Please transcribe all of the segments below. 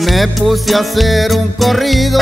Me puse a hacer un corrido,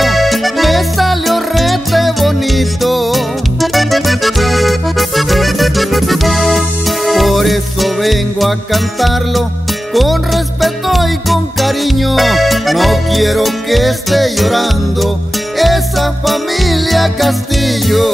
me salió rete bonito. Por eso vengo a cantarlo con respeto y con cariño. No quiero que esté llorando familia Castillo.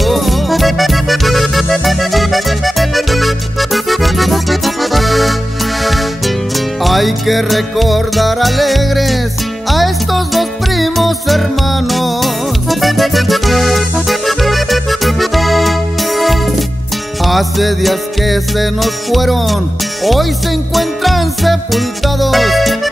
Hay que recordar alegres a estos dos primos hermanos. Hace días que se nos fueron, hoy se encuentran sepultados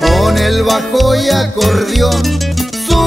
con el bajo y acordeón.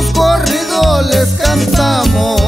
Sus corridos les cantamos.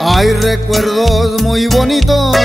Hay recuerdos muy bonitos,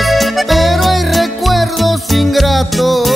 pero hay recuerdos ingratos.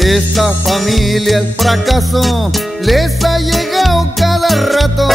Esta familia el fracaso les ha llegado cada rato.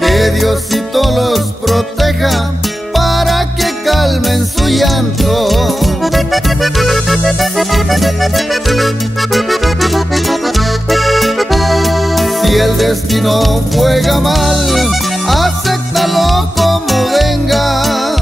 Que los Si el destino juega mal, acéptalo como venga.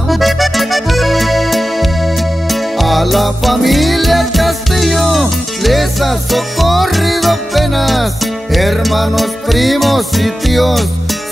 A la familia Castillo les ha socorrido penas, hermanos, primos y tíos,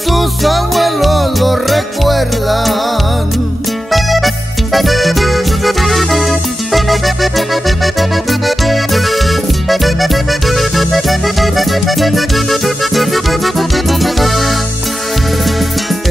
sus abuelos lo recuerdan.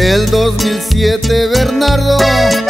El 2007 Bernardo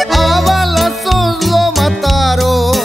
a balazos lo mataron.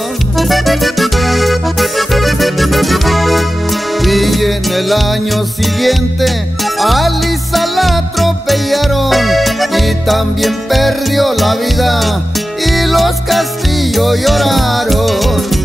Y en el año siguiente a Lisa la atropellaron Y también perdió la vida y los castillos lloraron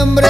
diciembre,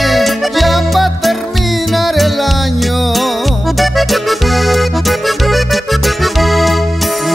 ya va terminar el año.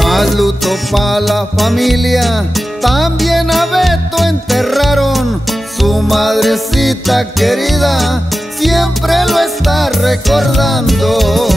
Más luto para la familia, también a Beto enterraron. Su madrecita querida siempre lo está recordando.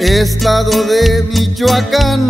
Estado de Michoacán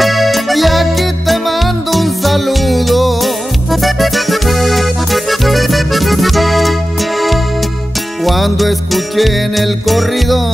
y aquí Cuando escuchen el corrido,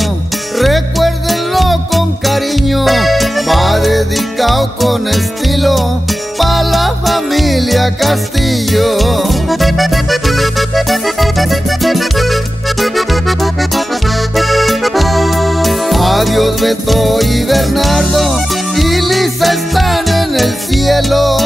recuérdenlo con cariño, va dedicado con estilo pa' la familia Castillo. Adiós Beto y Bernardo y Lisa están en el cielo.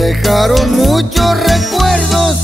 Dejaron muchos recuerdos,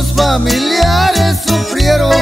sus familiares sufrieron.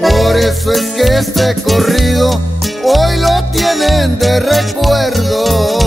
Por eso es que este corrido hoy lo tienen de recuerdo.